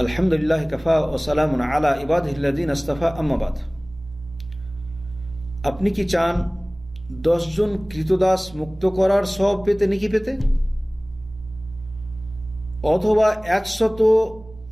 আলহামদুলিল্লাহ, কফা ও সালাম আলা ইবাদিন আস্তাফা আম্মাবাদ আপনি কি চান দশজন কৃতদাস মুক্ত করার সব পেতে, নেকি পেতে? অথবা একশত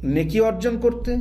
নেকি অর্জন করতে,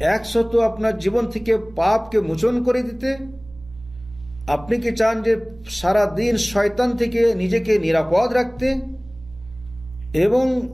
একশত আপনার জীবন থেকে পাপকে মোচন করে দিতে? আপনি কি চান যে সারা দিন শয়তান থেকে নিজেকে নিরাপদ রাখতে? এবং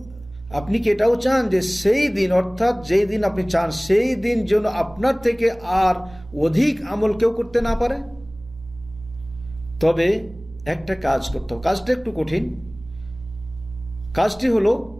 আপনি কি এটাও চান যে সেই দিন, অর্থাৎ যেই দিন আপনি চান, সেই দিন যেন আপনার থেকে আর অধিক আমল কেউ করতে না পারে? তবে একটা কাজ করতে হবে। কাজটা একটু কঠিন। কাজটি হলো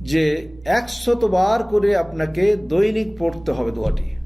যে একশতবার করে আপনাকে দৈনিক পড়তে হবে দোয়াটি।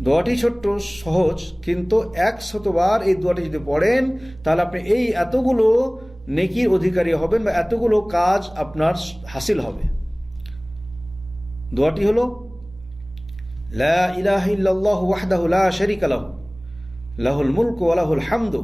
দোয়াটি ছোট্ট, সহজ, কিন্তু একশতবার এই দোয়াটি যদি পড়েন, তাহলে আপনি এই এতগুলো নেকির অধিকারী হবেন বা এতগুলো কাজ আপনার হাসিল হবে। দোয়াটি হলো, লা ইলাহা ইল্লাল্লাহু ওয়াহদাহু লা শারীকা লাহু, লাহুল মুলকু ওয়া লাহুল হামদু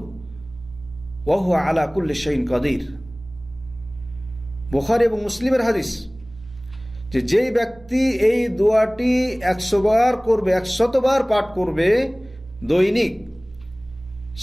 ওয়া হুয়া আলা কুল্লি শাইইন কাদির। বুখারী এবং মুসলিমের হাদিস যে যেই ব্যক্তি এই দোয়াটি একশো বার করবে একশতবার পাঠ করবে, দৈনিক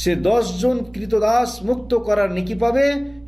সে জন কৃতদাস মুক্ত করার নেকি পাবে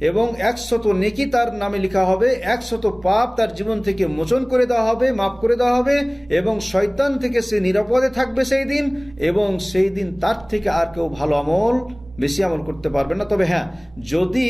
এবং একশত নেকি তার নামে লেখা হবে, একশত পাপ তার জীবন থেকে মোচন করে দেওয়া হবে, মাফ করে দেওয়া হবে এবং শয়তান থেকে সে নিরাপদে থাকবে সেই দিন এবং সেই দিন তার থেকে আর কেউ ভালো আমল বেশি আমল করতে পারবে না। তবে হ্যাঁ যদি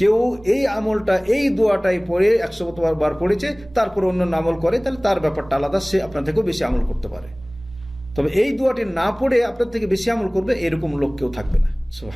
কেউ এই আমলটা, এই দোয়াটাই পড়ে একশো বার পড়েছে, তারপর অন্য আমল করে, তাহলে তার ব্যাপারটা আলাদা, সে আপনার থেকেও বেশি আমল করতে পারে। তবে এই দোয়াটি না পড়ে আপনার থেকে বেশি আমল করবে, এরকম লোক কেউ থাকবে না।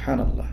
হ্যাঁ আল্লাহ